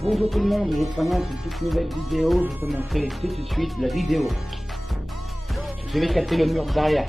Bonjour tout le monde, je commence une toute nouvelle vidéo, je vais te montrer tout de suite la vidéo. Je vais capter le mur derrière.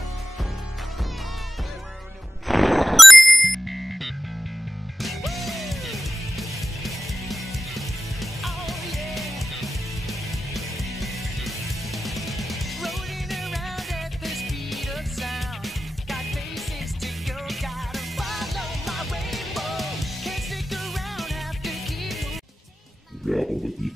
La robotique.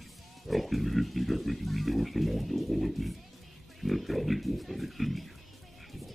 Alors que vous explique la petite vidéo justement de robotique, je vais faire des courses avec Sonic. Justement.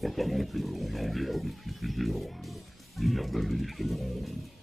Concernant que on est en guerre depuis plusieurs euh, milliards d'années justement,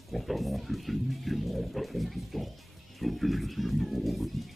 concernant que Sonic et moi on s'affronte tout le temps, sauf que je suis le nouveau robotique.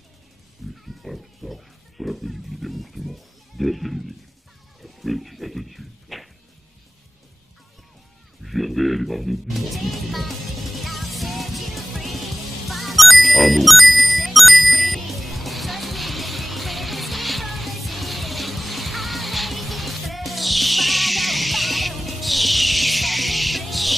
Je expliquerai tout ça sur la petite vidéo justement de Sonic. Après, vas tout de suite. Dans non.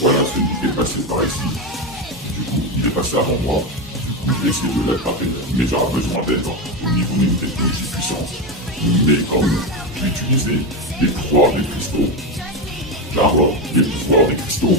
Voilà, Sonic est passé par ici. Du coup, il est passé avant moi. Du coup, je vais essayer de l'attraper. Mais j'aurai besoin d'aide au niveau d'une technologie puissante. Mais comme je vais utiliser les pouvoirs des cristaux. Car les pouvoirs des cristaux.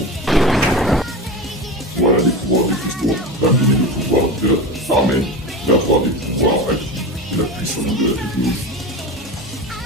Voilà, les pouvoirs des cristaux donner le pouvoir de farmer, d'avoir des pouvoirs acquis de la puissance de la technologie.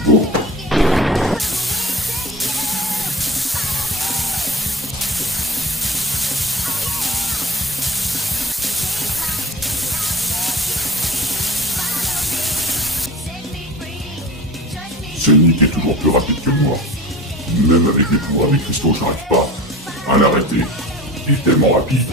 Bon. Sonic est toujours plus rapide que moi. Même avec les pouvoirs des cristaux, j'arrive pas à l'arrêter. Il est tellement rapide.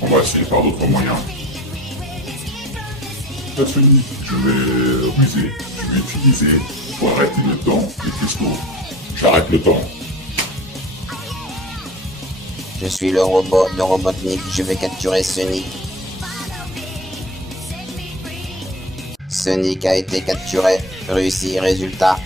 On va essayer par d'autres moyens. Je vais ruser. Je vais utiliser pour arrêter le temps des cristaux. J'arrête le temps. Je suis le robot de Robotnik, je vais capturer Sonic. Sonic a été capturé, réussi, résultat.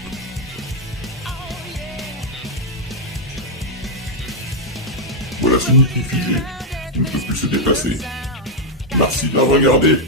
Est figé. Il ne peut plus se déplacer. Merci d'avoir regardé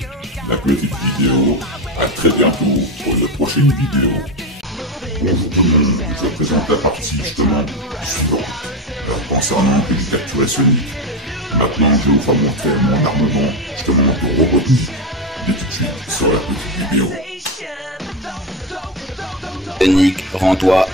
la petite vidéo. À très bientôt pour une prochaine vidéo. Bonjour tout le monde, je vous présente la partie justement suivante. Concernant capturé Sonic. Maintenant, je vais vous faire montrer mon armement justement de robotique. Et tout de suite sur la petite vidéo. Sonic, rends-toi.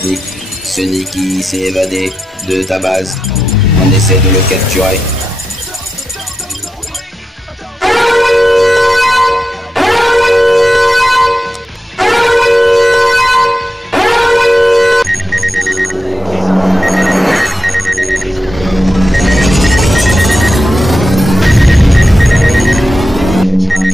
Robotnik, Sonic il s'est évadé de ta base. On essaie de le capturer.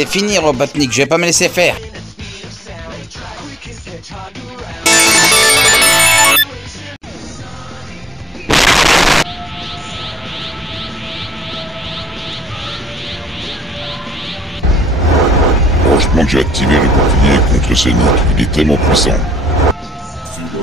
C'est fini Robotnik, je vais pas me laisser faire. Heureusement que j'ai activé le bouclier contre Sonic, il est tellement puissant. Si vous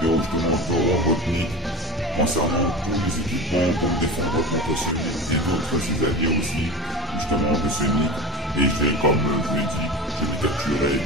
vidéo justement auront retenu concernant tous les équipements pour défendre contre Sonic et d'autres cisailliers aussi, justement de Sonic. Et je vais, comme je vous l'ai dit, je vais capturer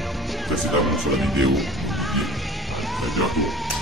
précédemment sur la vidéo. Et à bientôt.